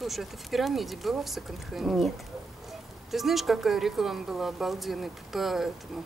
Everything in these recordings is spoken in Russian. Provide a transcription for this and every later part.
Слушай, а ты в пирамиде была в секонд-хенде? Нет. Ты знаешь, какая реклама была обалденной по этому?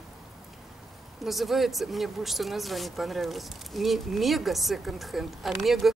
Называется, мне больше всего название понравилось, не мега секонд-хенд, а мега